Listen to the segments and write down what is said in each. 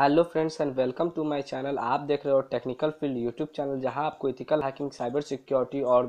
Hello friends and welcome to my channel. आप देख रहे हो टेक्निकल फ़ील्ड यूट्यूब चैनल, जहाँ आपको इथिकल हैकिंग, साइबर सिक्योरिटी और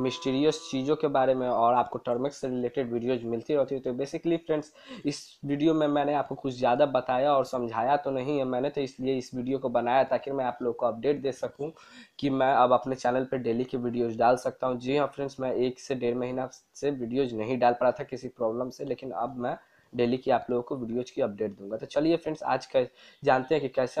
मिस्टीरियस चीज़ों के बारे में और आपको टर्मिक्स से रिलेटेड वीडियोज़ मिलती रहती है। तो बेसिकली फ्रेंड्स इस वीडियो में मैंने आपको कुछ ज़्यादा बताया और समझाया तो नहीं है मैंने तो इसलिए इस वीडियो को बनाया ताकि मैं आप लोग को अपडेट दे सकूँ कि मैं अब अपने चैनल पर डेली की वीडियोज़ डाल सकता हूँ। जी हाँ फ्रेंड्स, मैं एक से डेढ़ महीना से वीडियोज़ नहीं डाल पा रहा था किसी प्रॉब्लम से, लेकिन अब मैं डेली की आप लोगों को वीडियोज़ की अपडेट दूँगा। तो चलिए फ्रेंड्स, आज कै, जानते हैं कि कैसे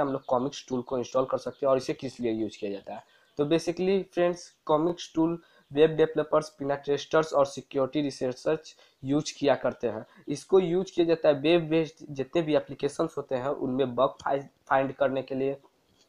हम लोग कॉमिक्स टूल को इंस्टॉल कर सकते हैं और इसे किस लिए यूज़ किया जाता है। तो basically friends commix tool web developers pentesters और सिक्योरिटी रिसर्चर्स यूज़ किया करते हैं। इसको यूज़ किया जाता है वेब बेस्ड जितने भी एप्लीकेशन होते हैं, उनमें बग फाइंड करने के लिए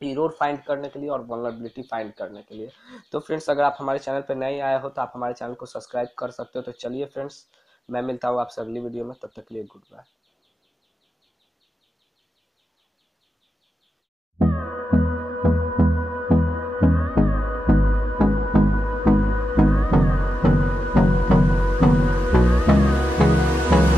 इरोर फाइंड करने के लिए और वनरेबिलिटी फाइंड करने के लिए। तो फ्रेंड्स अगर आप हमारे चैनल पर नए आए हो तो आप हमारे चैनल को सब्सक्राइब कर सकते हो। तो चलिए फ्रेंड्स मैं मिलता हूँ आपसे अगली वीडियो में तब तक के लिए good bye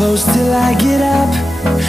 close till I get up.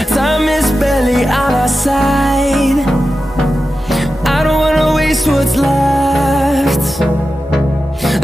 Time is barely on our side. I don't wanna waste what's left.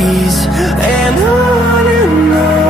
days and on and on